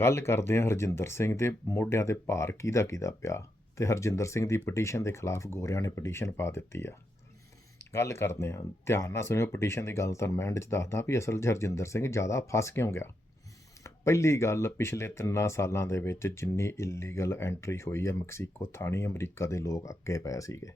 ਗੱਲ ਕਰਦੇ ਹਾਂ ਹਰਜਿੰਦਰ ਸਿੰਘ ਦੇ ਮੋਢਿਆਂ ਤੇ ਭਾਰ ਕਿਹਦਾ ਕਿਹਦਾ ਪਿਆ ਤੇ ਹਰਜਿੰਦਰ ਸਿੰਘ ਦੀ ਪਟੀਸ਼ਨ ਦੇ ਖਿਲਾਫ ਗੋਰਿਆਂ ਨੇ ਪਟੀਸ਼ਨ ਪਾ ਦਿੱਤੀ ਆ। ਗੱਲ ਕਰਦੇ ਹਾਂ, ਧਿਆਨ ਨਾਲ ਸੁਣਿਓ ਪਟੀਸ਼ਨ ਦੀ ਗੱਲ ਤਾਂ ਮੈਂ 'ਚ ਦੱਸਦਾ ਵੀ ਅਸਲ 'ਚ ਹਰਜਿੰਦਰ ਸਿੰਘ ਜ਼ਿਆਦਾ ਫਸ ਕਿਉਂ ਗਿਆ? ਪਹਿਲੀ ਗੱਲ, ਪਿਛਲੇ ਤਿੰਨਾਂ ਸਾਲਾਂ ਦੇ ਵਿੱਚ ਜਿੰਨੀ ਇਲੀਗਲ ਐਂਟਰੀ ਹੋਈ ਹੈ ਮੈਕਸੀਕੋ ਥਾਣੀ ਅਮਰੀਕਾ ਦੇ ਲੋਕ ਅੱਕੇ ਪਏ ਸੀਗੇ।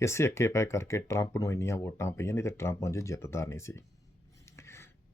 ਇਸੇ ਅੱਕੇ ਪਏ ਕਰਕੇ ਟਰੰਪ ਨੂੰ ਇੰਨੀਆਂ ਵੋਟਾਂ ਪਈਆਂ, ਨਹੀਂ ਤੇ ਟਰੰਪ ਉਂਝ ਜਿੱਤਦਾ ਨਹੀਂ ਸੀ।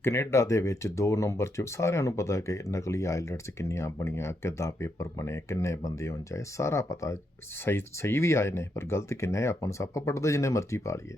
ਕੈਨੇਡਾ ਦੇ ਵਿੱਚ 2 ਨੰਬਰ 'ਚ ਸਾਰਿਆਂ ਨੂੰ ਪਤਾ ਕਿ ਨਕਲੀ ਆਈਲੈਟਸ ਕਿੰਨੀਆਂ ਬਣੀਆਂ, ਕਿੱਦਾਂ ਪੇਪਰ ਬਣੇ, ਕਿੰਨੇ ਬੰਦੇ ਹੋਣ ਚਾਹੇ, ਸਾਰਾ ਪਤਾ ਸਹੀ ਸਹੀ ਵੀ ਆਏ ਨੇ, ਪਰ ਗਲਤ ਕਿੰਨੇ ਆਪਾਂ ਨੂੰ ਸਭ ਤੋਂ ਪੜਦੇ ਜਿੰਨੇ ਮਰਜ਼ੀ ਪਾ ਲਈਏ।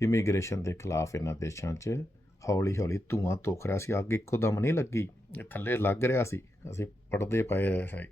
ਇਮੀਗ੍ਰੇਸ਼ਨ ਦੇ ਖਿਲਾਫ ਇਹਨਾਂ ਦੇਸ਼ਾਂ 'ਚ ਹੌਲੀ ਹੌਲੀ ਧੂਆਂ ਤੋਖ ਰਿਹਾ ਸੀ, ਅੱਗ ਇੱਕੋ ਦਮ ਨਹੀਂ ਲੱਗੀ, ਇਹ ਥੱਲੇ ਲੱਗ ਰਿਹਾ ਸੀ, ਅਸੀਂ ਪੜਦੇ ਪਏ ਹੈ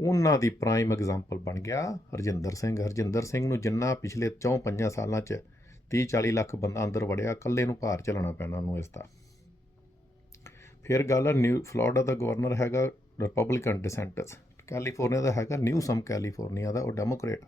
ਉਹਨਾਂ ਦੀ ਪ੍ਰਾਈਮ ਐਗਜ਼ਾਮਪਲ ਬਣ ਗਿਆ ਹਰਜਿੰਦਰ ਸਿੰਘ। ਹਰਜਿੰਦਰ ਸਿੰਘ ਨੂੰ ਜਿੰਨਾ ਪਿਛਲੇ 4-5 ਸਾਲਾਂ 'ਚ 30-40 ਲੱਖ ਬੰਦਾ ਅੰਦਰ ਵੜਿਆ, ਇਕੱਲੇ ਨੂੰ ਭਾਰ ਚਲਾਉਣਾ ਪੈਣਾ ਉਹਨੂੰ ਇਸ ਦਾ ਫਿਰ ਗੱਲ ਹੈ ਨਿਊ, ਫਲੋਰੀਡਾ ਦਾ ਗਵਰਨਰ ਹੈਗਾ ਰਿਪਬਲਿਕਨ ਡਿਸੈਂਟਸ, ਕੈਲੀਫੋਰਨੀਆ ਦਾ ਹੈਗਾ ਨਿਊ ਸਮ ਕੈਲੀਫੋਰਨੀਆ ਦਾ, ਉਹ ਡੈਮੋਕ੍ਰੇਟ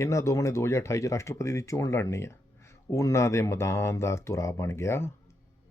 ਇਹਨਾਂ ਦੋਵਾਂ ਨੇ 2028 ਚ ਰਾਸ਼ਟਰਪਤੀ ਦੀ ਚੋਣ ਲੜਨੀ ਆ। ਉਹਨਾਂ ਦੇ ਮੈਦਾਨ ਦਾ ਤੁਰਾ ਬਣ ਗਿਆ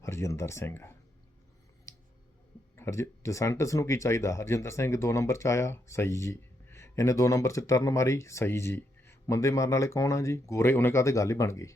ਹਰਜਿੰਦਰ ਸਿੰਘ। ਹਰਜ, ਡਿਸੈਂਟਸ ਨੂੰ ਕੀ ਚਾਹੀਦਾ? ਹਰਜਿੰਦਰ ਸਿੰਘ 2 ਨੰਬਰ ਚ ਆਇਆ, ਸਹੀ ਜੀ। ਇਹਨੇ 2 ਨੰਬਰ ਚ ਟਰਨ ਮਾਰੀ, ਸਹੀ ਜੀ। ਬੰਦੇ ਮਾਰਨ ਵਾਲੇ ਕੌਣ ਆ ਜੀ? ਗੋਰੇ, ਉਹਨੇ ਕਾਹਤੇ ਗੱਲ ਹੀ ਬਣ ਗਈ।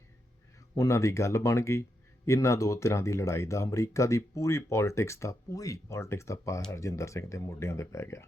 ਉਹਨਾਂ ਦੀ ਗੱਲ ਬਣ ਗਈ। ਇਹਨਾਂ ਦੋ ਤਰ੍ਹਾਂ ਦੀ ਲੜਾਈ ਦਾ ਅਮਰੀਕਾ ਦੀ ਪੂਰੀ ਪੋਲਿਟਿਕਸ ਦਾ, ਪੂਰੀ ਪੋਲਿਟਿਕਸ ਦਾ ਪਾਰ ਹਰਜਿੰਦਰ ਸਿੰਘ ਦੇ ਮੋਢਿਆਂ ਤੇ ਪੈ ਗਿਆ।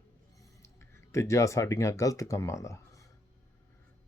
ਤੇ ਜਾਂ ਸਾਡੀਆਂ ਗਲਤ ਕੰਮਾਂ ਦਾ।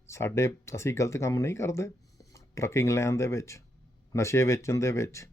ਸਾਡੇ, ਅਸੀਂ ਗਲਤ ਕੰਮ ਨਹੀਂ ਕਰਦੇ। ਟਰੱਕਿੰਗ ਲੈਣ ਦੇ ਵਿੱਚ, ਨਸ਼ੇ ਵੇਚਣ ਦੇ ਵਿੱਚ,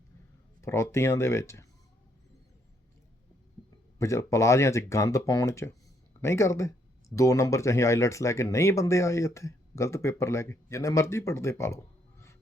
ਫਰੋਤੀਆਂ ਦੇ ਵਿੱਚ ਪਲਾਜ਼ਿਆਂ 'ਚ ਗੰਦ ਪਾਉਣ 'ਚ ਨਹੀਂ ਕਰਦੇ। ਦੋ ਨੰਬਰ 'ਚ ਅਸੀਂ ਆਈਲੈਟਸ ਲੈ ਕੇ ਨਹੀਂ ਬੰਦੇ ਆਏ ਇੱਥੇ। ਗਲਤ ਪੇਪਰ ਲੈ ਕੇ, ਜਿੰਨੇ ਮਰਜ਼ੀ ਪੜਦੇ ਪਾ ਲਓ।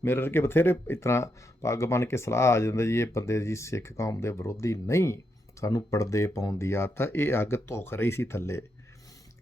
ਮੇਰੇ ਵਰਗੇ ਬਥੇਰੇ ਇਸ ਤਰ੍ਹਾਂ ਪੱਗ ਬਣ ਕੇ ਸਲਾਹ ਆ ਜਾਂਦਾ ਜੀ, ਇਹ ਬੰਦੇ ਜੀ ਸਿੱਖ ਕੌਮ ਦੇ ਵਿਰੋਧੀ ਨਹੀਂ। ਸਾਨੂੰ ਪੜਦੇ ਪਾਉਣ ਦੀ ਆਦਤ ਆ, ਇਹ ਅੱਗ ਧੋਖ ਰਹੀ ਸੀ ਥੱਲੇ।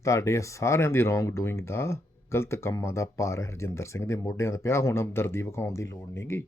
ਤੁਹਾਡੇ ਸਾਰਿਆਂ ਦੀ ਰੋਂਗ ਡੂਇੰਗ ਦਾ, ਗਲਤ ਕੰਮਾਂ ਦਾ ਭਾਰ ਹਰਜਿੰਦਰ ਸਿੰਘ ਦੇ ਮੋਢਿਆਂ ਤੇ ਪਿਆ, ਹੁਣ ਹਮਦਰਦੀ ਵਿਖਾਉਣ ਦੀ ਲੋੜ ਨਹੀਂ ਨਹੀਂਗੀ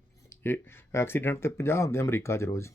ਇਹ ਐਕਸੀਡੈਂਟ ਤੇ 50 ਹੁੰਦੇ ਅਮਰੀਕਾ 'ਚ ਰੋਜ਼।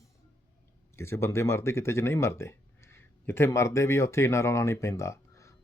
ਕਿਸੇ ਬੰਦੇ ਮਰਦੇ, ਕਿਤੇ 'ਚ ਨਹੀਂ ਮਰਦੇ। ਜਿੱਥੇ ਮਰਦੇ ਵੀ ਉੱਥੇ ਇੰਨਾ ਰੌਲਾ ਨਹੀਂ ਪੈਂਦਾ।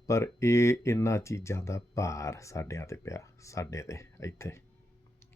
ਪਰ ਇਹ ਇਹਨਾਂ ਚੀਜ਼ਾਂ ਦਾ ਭਾਰ ਸਾਡਿਆਂ ਤੇ ਪਿਆ, ਸਾਡੇ ਤੇ, ਇੱਥੇ।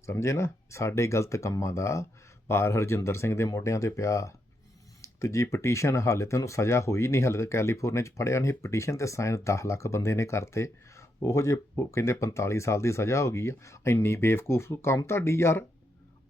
ਸਮਝੇ ਨਾ, ਸਾਡੇ ਗਲਤ ਕੰਮਾਂ ਦਾ ਭਾਰ ਹਰਜਿੰਦਰ ਸਿੰਘ ਦੇ ਮੋਢਿਆਂ ਤੇ ਪਿਆ। ਤੇ ਜੀ ਪਟੀਸ਼ਨ ਹਾਲੇ ਤੇ ਉਹਨੂੰ ਸਜ਼ਾ ਹੋਈ ਨਹੀਂ, ਹਾਲੇ ਤਾਂ ਕੈਲੀਫੋਰਨੀਆ 'ਚ ਫੜਿਆ ਨਹੀਂ ਪਟੀਸ਼ਨ ਤੇ ਸਾਈਨ 10 ਲੱਖ ਬੰਦੇ ਨੇ ਕਰਤੇ। ਉਹੋ ਜੇ ਕਹਿੰਦੇ 45 ਸਾਲ ਦੀ ਸਜ਼ਾ ਹੋ ਗਈ ਆ। ਇੰਨੀ ਬੇਵਕੂਫ ਕੰਮ ਤੁਹਾਡੀ ਯਾਰ,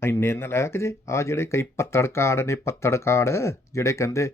ਇੰਨੇ ਨਲਾਇਕ ਜੇ। ਆ ਜਿਹੜੇ ਕਈ ਪੱਤੜ ਕਾਰਡ ਨੇ, ਪੱਤੜ ਕਾਰਡ, ਜਿਹੜੇ ਕਹਿੰਦੇ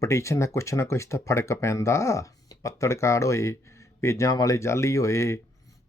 ਪਟੀਸ਼ਨ ਨਾਲ ਕੁਛ ਨਾ ਕੁਛ ਤਾਂ ਫੜਕ ਪੈਂਦਾ। ਪੱਤੜ ਕਾਰਡ ਹੋਏ, ਪੇਜਾਂ ਵਾਲੇ ਜਾਲੀ ਹੋਏ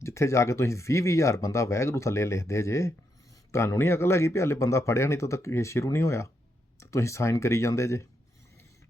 ਜਿੱਥੇ ਜਾ ਕੇ ਤੁਸੀਂ 20 ਹਜ਼ਾਰ ਬੰਦਾ ਵੈਗਰੂ ਥੱਲੇ ਲਿਖਦੇ ਜੇ, ਤੁਹਾਨੂੰ ਨਹੀਂ ਅਕਲ ਹੈਗੀ ਵੀ ਹਾਲੇ ਬੰਦਾ ਫੜਿਆ ਨਹੀਂ ਤੋਂ ਤੱਕ ਇਹ ਸ਼ੁਰੂ ਨਹੀਂ ਹੋਇਆ। ਤੁਸੀਂ ਸਾਈਨ ਕਰੀ ਜਾਂਦੇ ਜੇ।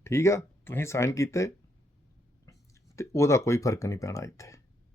ਠੀਕ ਆ? ਤੁਸੀਂ ਸਾਈਨ ਕੀਤੇ ਤੇ ਉਹਦਾ ਕੋਈ ਫ਼ਰਕ ਨਹੀਂ ਪੈਣਾ ਇੱਥੇ।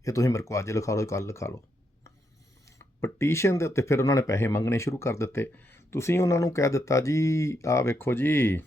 ਇਹ ਤੁਸੀਂ ਮੇਰੇ ਕੋਲ ਅੱਜ ਲਿਖਾ ਲਓ ਕੱਲ ਲਿਖਾ ਲਓ। ਪਟੀਸ਼ਨ ਦੇ ਉੱਤੇ ਫਿਰ ਉਹਨਾਂ ਨੇ ਪੈਸੇ ਮੰਗਣੇ ਸ਼ੁਰੂ ਕਰ ਦਿੱਤੇ। ਤੁਸੀਂ ਉਹਨਾਂ ਨੂੰ ਕਹਿ ਦਿੱਤਾ ਜੀ ਆਹ ਵੇਖੋ ਜੀ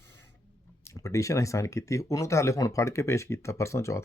ਪਟੀਸ਼ਨ ਅਸੀਂ ਸਾਈਨ ਕੀਤੀ, ਉਹਨੂੰ ਤਾਂ ਹਾਲੇ ਹੁਣ ਫੜ ਕੇ ਪੇਸ਼ ਕੀਤਾ, ਪਰਸੋਂ ਚੌਥ।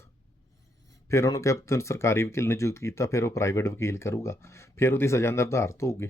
ਫਿਰ ਉਹਨੂੰ ਕਿਹਾ, ਤੈਨੂੰ ਸਰਕਾਰੀ ਵਕੀਲ ਨਿਯੁਕਤ ਕੀਤਾ, ਫਿਰ ਉਹ ਪ੍ਰਾਈਵੇਟ ਵਕੀਲ ਕਰੂਗਾ। ਫਿਰ ਉਹਦੀ ਸਜ਼ਾ ਨਿਰਧਾਰਤ ਹੋਊਗੀ।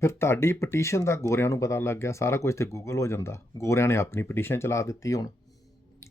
ਫਿਰ ਤੁਹਾਡੀ ਪਟੀਸ਼ਨ ਦਾ ਗੋਰਿਆਂ ਨੂੰ ਪਤਾ ਲੱਗ ਗਿਆ, ਸਾਰਾ ਕੁਝ ਤੇ ਗੂਗਲ ਹੋ ਜਾਂਦਾ। ਗੋਰਿਆਂ ਨੇ ਆਪਣੀ ਪਟੀਸ਼ਨ ਚਲਾ ਦਿੱਤੀ ਹੁਣ।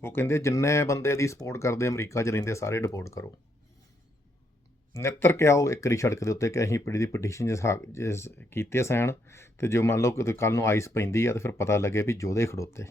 ਉਹ ਕਹਿੰਦੇ, ਜਿੰਨੇ ਬੰਦੇ ਦੀ ਸਪੋਰਟ ਕਰਦੇ ਅਮਰੀਕਾ 'ਚ ਰਹਿੰਦੇ, ਸਾਰੇ ਡਿਪੋਰਟ ਕਰੋ। ਨਿੱਤਰ ਕੇ ਆਓ ਇੱਕ ਰੀ ਸੜਕ ਦੇ ਉੱਤੇ ਕਿ ਅਸੀਂ ਪੜੀ ਦੀ ਪਟੀਸ਼ਨ ਜਿਸ ਹੱਕ- ਜਿਸ ਕੀਤੇ ਸੈਣ ਤੇ ਜੋ ਮੰਨ ਲਓ ਕਿ ਕੱਲ ਨੂੰ ਆਈਸ ਪੈਂਦੀ ਆ, ਤੇ ਫਿਰ ਪਤਾ ਲੱਗੇ ਵੀ ਜੋਧੇ ਖੜੋਤੇ।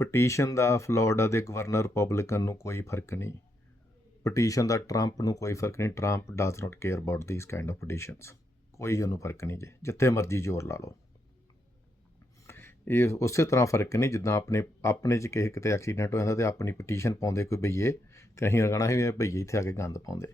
ਪਟੀਸ਼ਨ ਦਾ ਫਲੋਰੀਡਾ ਦੇ ਗਵਰਨਰ ਰਿਪਬਲਿਕਨ ਨੂੰ ਕੋਈ ਫ਼ਰਕ ਨਹੀਂ। ਪਟੀਸ਼ਨ ਦਾ ਟਰੰਪ ਨੂੰ ਕੋਈ ਫ਼ਰਕ ਨਹੀਂ। Trump does not care about these kind of petitions. ਕੋਈ ਉਹਨੂੰ ਫ਼ਰਕ ਨਹੀਂ ਜੇ। ਜਿੱਥੇ ਮਰਜ਼ੀ ਜ਼ੋਰ ਲਾ ਲਓ। ਇਹ ਉਸੇ ਤਰ੍ਹਾਂ ਫ਼ਰਕ ਨਹੀਂ ਜਿੱਦਾਂ ਆਪਣੇ ਆਪਣੇ ਚ ਕਿਸੇ ਕਿਤੇ ਐਕਸੀਡੈਂਟ ਹੋ ਜਾਂਦਾ ਤੇ ਆਪਣੀ ਪਟੀਸ਼ਨ ਪਾਉਂਦੇ ਕੋਈ ਭਈਏ ਤੇ ਅਸੀਂ ਕਹਣਾ ਸੀ ਵੀ ਇਹ ਭਈਏ ਇੱਥੇ ਆ ਕੇ ਗੰਦ ਪਾਉਂਦੇ।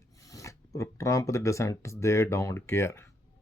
ਪਰ ਟਰੰਪ ਦੇ ਡਿਸੈਂਟਸ ਦੇ ਡੋਂਟ ਕੇਅਰ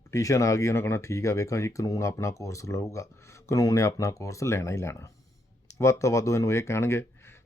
ਪਟੀਸ਼ਨ ਆ ਗਈ, ਉਹਨਾਂ ਕਹਣਾ ਠੀਕ ਆ, ਵੇਖਾਂ ਜੀ ਕਾਨੂੰਨ ਆਪਣਾ ਕੋਰਸ ਲਊਗਾ। ਕਾਨੂੰਨ ਨੇ ਆਪਣਾ ਕੋਰਸ ਲੈਣਾ ਹੀ ਲੈਣਾ। ਵੱਧ ਤੋਂ ਵੱਧ ਉਹ ਇਹਨੂੰ ਇਹ ਕਹਿਣਗੇ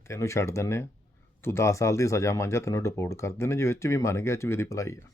ਤੈਨੂੰ ਛੱਡ ਦਿੰਨੇ ਆ। ਤੂੰ 10 ਸਾਲ ਦੀ ਸਜ਼ਾ ਮੰਨ ਤੈਨੂੰ ਡਿਪੋਰਟ ਕਰ ਦਿੰਦੇ ਜੇ ਵਿੱਚ ਵੀ ਮੰਨ ਗਿਆ ਚ ਵੀ ਉਹਦੀ ਭਲਾਈ ਆ।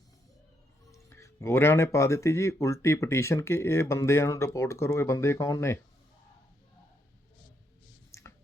ਗੋਰਿਆਂ ਨੇ ਪਾ ਦਿੱਤੀ ਜੀ ਉਲਟੀ ਪਟੀਸ਼ਨ ਕਿ ਇਹ ਬੰਦਿਆਂ ਨੂੰ ਡਿਪੋਰਟ ਕਰੋ, ਇਹ ਬੰਦੇ ਕੌਣ ਨੇ?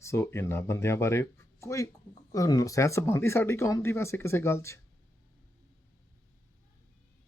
ਸੋ ਇਹਨਾਂ ਬੰਦਿਆਂ ਬਾਰੇ ਕੋਈ ਸੈਂਸ ਬੰਦੀ ਸਾਡੀ ਕੌਮ ਦੀ ਵੈਸੇ ਕਿਸੇ ਗੱਲ 'ਚ?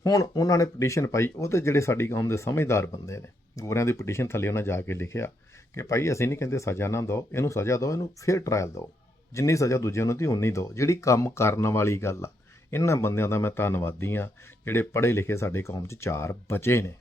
ਹੁਣ ਉਹਨਾਂ ਨੇ ਪਟੀਸ਼ਨ ਪਾਈ, ਉਹ ਤੇ ਜਿਹੜੇ ਸਾਡੀ ਕੌਮ ਦੇ ਸਮਝਦਾਰ ਬੰਦੇ ਨੇ, ਗੋਰਿਆਂ ਦੀ ਪਟੀਸ਼ਨ ਥੱਲੇ ਉਹਨਾਂ ਜਾ ਕੇ ਲਿਖਿਆ ਕਿ ਭਾਈ ਅਸੀਂ ਨਹੀਂ ਕਹਿੰਦੇ ਸਜ਼ਾ ਨਾ ਦਿਓ, ਇਹਨੂੰ ਸਜ਼ਾ ਦਿਓ, ਇਹਨੂੰ ਫਿਰ ਟ੍ਰਾਇਲ ਦਿਓ। ਜਿੰਨੀ ਸਜ਼ਾ ਦੂਜਿਆਂ ਨੂੰ ਦੀ ਉਨੀ ਦਿਓ। ਜਿਹੜੀ ਕੰਮ ਕਰਨ ਵਾਲੀ ਗੱਲ ਆ, ਇਹਨਾਂ ਬੰਦਿਆਂ ਦਾ ਮੈਂ ਧੰਨਵਾਦੀ ਆ ਜਿਹੜੇ ਪੜ੍ਹੇ ਲਿਖੇ ਸਾਡੇ ਕੌਮ 'ਚ ਚਾਰ ਬਚੇ ਨੇ।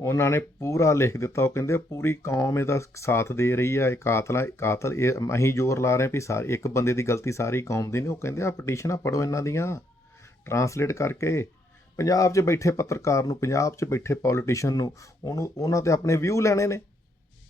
ਉਹਨਾਂ ਨੇ ਪੂਰਾ ਲਿਖ ਦਿੱਤਾ। ਉਹ ਕਹਿੰਦੇ, ਪੂਰੀ ਕੌਮ ਇਹਦਾ ਸਾਥ ਦੇ ਰਹੀ ਆ, ਇਹ ਕਾਤਲਾ ਕਾਤਲ, ਇਹ ਅਸੀਂ ਜ਼ੋਰ ਲਾ ਰਹੇ ਹਾਂ ਵੀ ਸਾਰੇ ਇੱਕ ਬੰਦੇ ਦੀ ਗਲਤੀ ਸਾਰੀ ਕੌਮ ਦੀ ਨਹੀਂ। ਉਹ ਕਹਿੰਦੇ ਆ ਪਟੀਸ਼ਨਾਂ ਪੜੋ ਇਹਨਾਂ ਦੀਆਂ। ਟਰਾਂਸਲੇਟ ਕਰਕੇ ਪੰਜਾਬ 'ਚ ਬੈਠੇ ਪੱਤਰਕਾਰ ਨੂੰ, ਪੰਜਾਬ 'ਚ ਬੈਠੇ ਪੋਲੀਟੀਸ਼ੀਅਨ ਨੂੰ, ਉਹਨੂੰ, ਉਹਨਾਂ ਤੇ ਆਪਣੇ ਵਿਊ ਲੈਣੇ ਨੇ।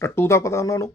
ਟੱਟੂ ਦਾ ਪਤਾ ਉਹਨਾਂ ਨੂੰ।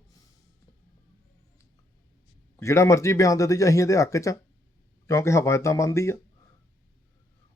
ਜਿਹੜਾ ਮਰਜ਼ੀ ਬਿਆਨ ਦੇ ਦੇ, ਜੀ ਅਸੀਂ ਇਹਦੇ ਹੱਕ 'ਚ ਆ, ਕਿਉਂਕਿ ਹਵਾ ਇਦਾਂ ਬੰਦੀ ਆ।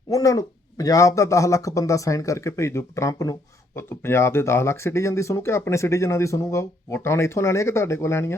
ਉਹਨਾਂ ਨੂੰ ਪੰਜਾਬ ਦਾ 10 ਲੱਖ ਬੰਦਾ ਸਾਈਨ ਕਰਕੇ ਭੇਜ ਦਿਓ ਟਰੰਪ ਨੂੰ, ਉਹ ਤੋਂ ਪੰਜਾਬ ਦੇ 10 ਲੱਖ ਸਿਟੀਜ਼ਨ ਦੀ ਸੁਣੂ ਕਿ ਆਪਣੇ ਸਿਟੀਜ਼ਨਾਂ ਦੀ ਸੁਣੂਗਾ ਉਹ, ਵੋਟਾਂ ਉਹਨੇ ਇੱਥੋਂ ਲੈਣੀਆਂ ਕਿ ਤੁਹਾਡੇ ਕੋਲ ਲੈਣੀਆਂ?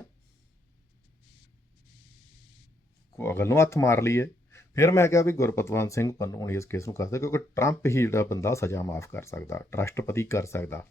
ਕੋ ਅਗਲ ਨੂੰ ਹੱਥ ਮਾਰ ਲਈਏ। ਫਿਰ ਮੈਂ ਕਿਹਾ ਵੀ ਗੁਰਪਤਵੰਤ ਸਿੰਘ ਪੰਨੂ ਹੁਣ ਇਸ ਕੇਸ ਨੂੰ ਕਰਦਾ ਕਿਉਂਕਿ ਟਰੰਪ ਹੀ ਜਿਹੜਾ ਬੰਦਾ ਸਜ਼ਾ ਮਾਫ ਕਰ ਸਕਦਾ ਰਾਸ਼ਟਰਪਤੀ ਕਰ ਸਕਦਾ।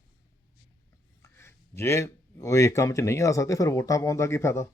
ਜੇ ਉਹ ਇਸ ਕੰਮ 'ਚ ਨਹੀਂ ਆ ਸਕਦੇ, ਫਿਰ ਵੋਟਾਂ ਪਾਉਣ ਦਾ ਕੀ ਫਾਇਦਾ?